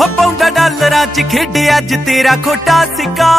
ਹੋ ਪੌਂਡਾ ਡਾਲਰਾਂ 'ਚ ਖੇਡੇ ਅੱਜ ਤੇਰਾ ਖੋਟਾ ਸਿੱਕਾ।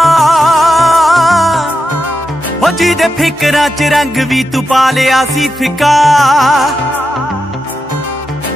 ਹੋ ਦੇ ਫਿਕਰਾਂ 'ਚ ਰੰਗ ਵੀ ਤੂੰ ਪਾ ਲਿਆ ਸੀ ਫਿੱਕਾ।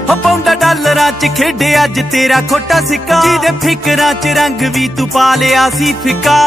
ਹੋ ਪੌਂਡਾ ਡਾਲਰਾਂ 'ਚ ਖੇਡੇ ਅੱਜ ਤੇਰਾ ਖੋਟਾ ਸਿੱਕਾ। ਜਿਹਦੇ ਫਿਕਰਾਂ 'ਚ ਰੰਗ ਵੀ ਤੂੰ ਪਾ ਲਿਆ ਸੀ ਫਿੱਕਾ।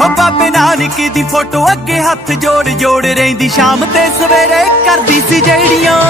ਹੋ ਬਾਬੇ ਨਾਨਕ ਦੀ ਫੋਟੋ ਅੱਗੇ ਹੱਥ ਜੋੜ ਜੋੜ ਰਹਿੰਦੀ, ਸ਼ਾਮ ਤੇ ਸਵੇਰੇ ਕਰਦੀ ਸੀ ਜਿਹੜੀਆਂ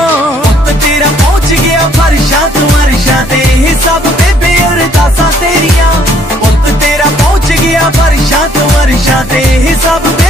ਫਰਸ਼ਾਂ ਤੋਂ ਅਰਸ਼ਾਂ ਤੇ ਹਿਸਾਬ ਸਭ ਬੇਬੇ ਅਰਦਾਸਾਂ ਤੇਰੀਆਂ। ਪੁੱਤ ਤੇਰਾ ਪਹੁੰਚ ਗਿਆ ਫਰਸ਼ਾਂ ਤੋਂ ਅਰਸ਼ਾਂ ਤੇ ਇਹ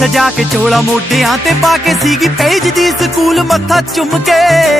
ਸਜਾ ਕੇ ਚੋਲਾ ਮੋਢਿਆਂ ਤੇ ਪਾ ਕੇ ਸੀਗੀ ਪੇਜ ਸਕੂਲ ਮੱਥਾ ਚੁੰਮ ਕੇ।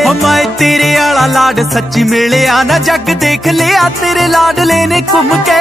ਹੋ ਤੇਰੇ ਵਾਲਾ ਲਾਡ, ਸੱਚੀ ਮਿਲਿਆ ਨਾ ਜੱਗ ਦੇਖ ਲਿਆ, ਤੇਰੇ ਲਾਡਲੇ ਨੇ ਘੁੰਮ ਕੇ।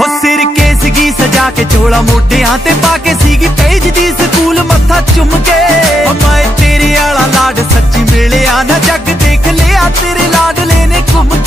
ਹੋ ਸਿਰ ਕੇ ਸੀਗੀ ਸਜਾ ਕੇ ਚੋਲਾ ਮੋਢਿਆਂ ਤੇ ਪਾ ਕੇ ਸੀਗੀ ਪੇਜ ਦੀ ਸਕੂਲ ਮੱਥਾ ਚੁੰਮ ਕੇ। ਹੋ ਮੈਂ ਤੇਰੇ ਆਲਾ ਲਾਡ, ਸੱਚੀ ਮਿਲਿਆ ਨਾ ਜੱਗ ਦੇਖ ਲਿਆ, ਤੇਰੇ ਲਾਡਲੇ ਨੇ ਘੁੰਮ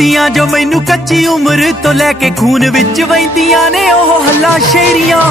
ਹੋ ਜੋ ਮੈਨੂੰ ਕੱਚੀ ਉਮਰ ਤੋਂ ਲੈ ਕੇ ਖੂਨ ਵਿੱਚ ਵਹਿੰਦੀਆਂ ਨੇ ਉਹ ਹੱਲਾ ਸ਼ੇਰੀਆਂ।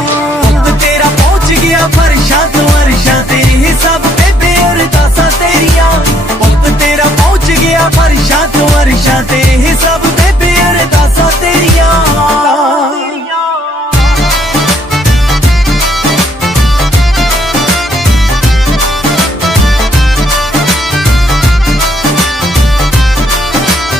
ਤੇਰਾ ਪਹੁੰਚ ਗਿਆ ਫਰਸ਼ਾਂ ਤੋਂ ਅਰਸ਼ਾਂ ਤੇ ਹਿਸਾਬ ਸਭ ਬੇਬੇ ਅਰਦਾਸਾਂ ਤੇਰੀਆਂ। ਪੁੱਤ ਤੇਰਾ ਪਹੁੰਚ ਗਿਆ ਫਰਸ਼ਾਂ ਤੋਂ ਅਰਸ਼ਾਂ ਤੇ ਹਿਸਾਬ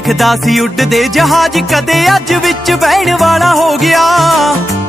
ਉੱਤੋਂ ਸੀ ਉੱਡਦੇ ਜਹਾਜ਼, ਕਦੇ ਅੱਜ ਵਿੱਚ ਬਹਿਣ ਵਾਲਾ ਹੋ ਗਿਆ।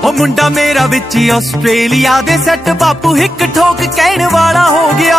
ਉਹ ਮੁੰਡਾ ਮੇਰਾ ਵਿੱਚ ਆਸਟ੍ਰੇਲੀਆ ਦੇ ਸੈੱਟ, ਬਾਪੂ ਹਿੱਕ ਠੋਕ ਕਹਿਣ ਵਾਲਾ ਹੋ ਗਿਆ।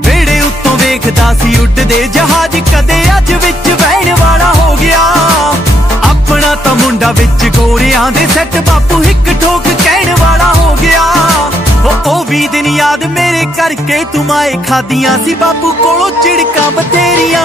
ਵੇੜੇ ਉੱਤੋਂ ਵੇਖਦਾ ਸੀ ਉੱਡਦੇ ਜਹਾਜ਼, ਕਦੇ ਅੱਜ ਵਿੱਚ ਬਹਿਣ ਵਾਲਾ ਹੋ ਗਿਆ। ਆਪਣਾ ਤਾਂ ਮੁੰਡਾ ਵਿੱਚ ਗੋਰਿਆਂ ਦੇ ਸੱਟ, ਬਾਪੂ ਹਿੱਕ ਠੋਕ ਕਹਿਣ ਵਾਲਾ ਹੋ ਗਿਆ। ਉਹ ਉਹ ਵੀ ਦਿਨ ਯਾਦ ਮੇਰੇ ਕਰਕੇ ਤੂੰ ਮਾਏ ਖਾਦੀਆਂ ਸੀ ਬਾਪੂ ਕੋਲੋਂ ਝਿੜਕਾਂ ਬਥੇਰੀਆਂ।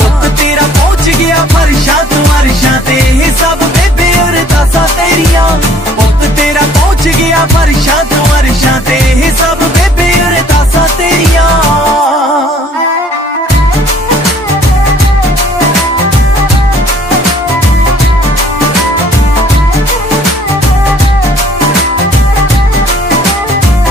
ਪੁੱਤ ਤੇਰਾ ਪਹੁੰਚ ਗਿਆ ਫਰਸ਼ਾਂ ਤੋਂ ਅਰਸ਼ਾਂ ਤੇ, ਇਹ ਸਭ ਬੇਬੇ ਅਰਦਾਸਾਂ ਤੇਰੀਆਂ। ਪੁੱਤ ਤੇਰਾ ਪਹੁੰਚ ਗਿਆ ਫਰਸ਼ਾਂ ਤੋਂ ਅਰਸ਼ਾਂ ਤੇ, ਇਹ ਸਭ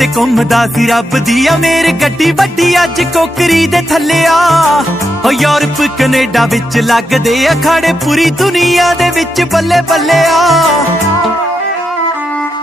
ਤੇ ਘੁੰਮਦਾ ਸੀ ਰੱਬ ਦੀ ਆ ਮੇਰੀ ਗੱਡੀ ਵੱਡੀ ਅੱਜ ਕੋਕਰੀ ਦੇ ਥੱਲੇ ਆ ਉਹ ਯੂਰਪ, ਕੈਨੇਡਾ ਵਿੱਚ ਲੱਗਦੇ ਅਖਾੜੇ ਪੂਰੀ ਦੁਨੀਆ ਦੇ ਵਿੱਚ ਬੱਲੇ ਬੱਲੇ ਆ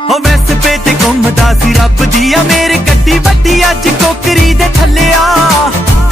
ਉਹ ਵੈਸਪੇ ਤੇ ਘੁੰਮਦਾ ਸੀ ਰੱਬ ਦੀ ਆ ਮੇਰੀ ਗੱਡੀ ਵੱਡੀ ਅੱਜ ਕੋਕਰੀ ਦੇ ਥੱਲੇ ਆ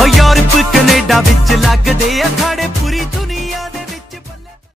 ਉਹ ਯੂਰਪ, ਕੈਨੇਡਾ ਵਿੱਚ ਲੱਗਦੇ ਅਖਾੜੇ ਪੂਰੀ ਦੁਨੀਆ